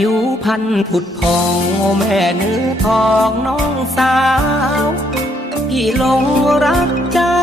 ิวพันผุดพองโอ้แม่เนื้อทองน้องสาว พี่หลงรักเจ้า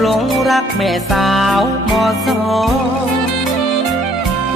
หลงรักแม่สาวมอสอ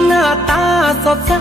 หน้าตาสดใส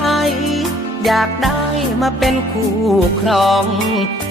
อยากได้มาเป็นคู่ครอง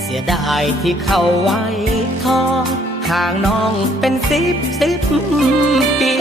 เสียดายที่เข้าไว้ทองห่างน้องเป็นสิบสิบปี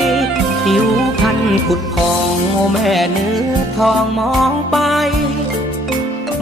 ผิวพันผุดพองโอ้แม่เนื้อทองมองไป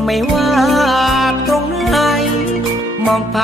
ไม่ว่าตรงไหนมองไป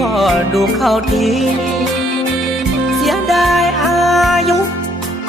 ก็ดูเข้าที เสียดายอายุ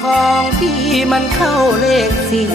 ของพี่มันเข้าเลขสี่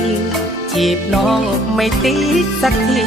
จีบน้องไม่ติดสักที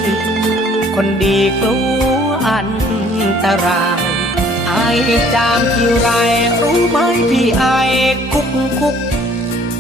คนดีกลัวอันตรายไอจามทีไรรู้ไหมพี่ไอคุกคุก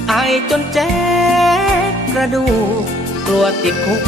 ไอจนแจ๊กกระดูกกลัวติดคุก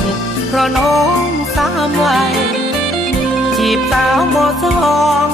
เพราะน้องสามวัยจีบสาวมสอง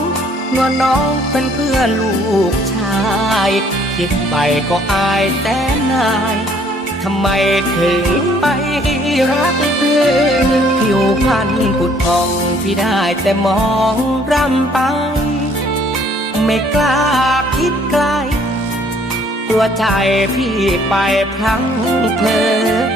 นวลน้องเป็นเพื่อนลูกชายคิดไปก็อายแต่นายทำไมถึงไปรักเธอผิวพันผุดพองพี่ได้แต่มองรำไป ไม่กล้าคิดไกลกลัวใจพี่ไปพลั้งเพล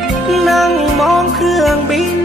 อ นั่งมองเครื่องบิน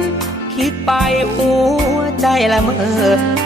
คิดไปหัวใจละเมอ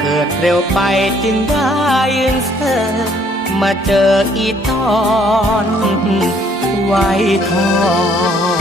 เกิดเร็วไปจึงได้ยืนเธอมาเจออีตอนไวทอง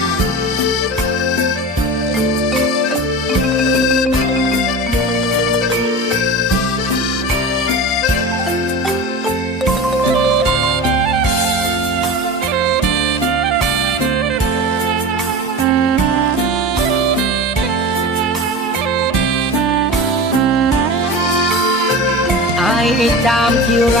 จามที่ไร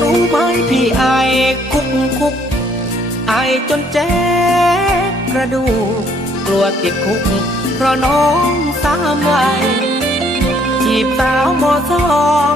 รู้ไหมพี่ไอคุกคุก ไอจนแจ๊กกระดูกกลัวติดคุก เพราะน้องสามวัยจีบสาวมสอง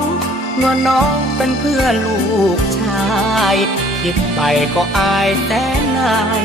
นวลน้องเป็นเพื่อนลูกชายคิดไปก็อายแต่นาย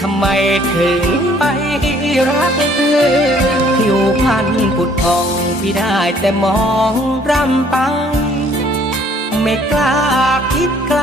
ทำไมถึงไปรักเธอผิวพันผุดพองพี่ได้แต่มองรำไป ไม่กล้าคิดไกล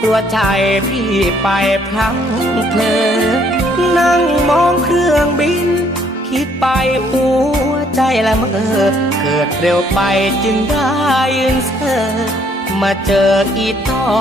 กลัวใจพี่ไปพลั้งเพลอนั่งมองเครื่องบิน คิดไปหัวใจละเมอเกิดเร็วไปจึงได้ยืนเซอมาเจออีตอ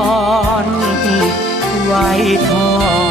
นไวทอง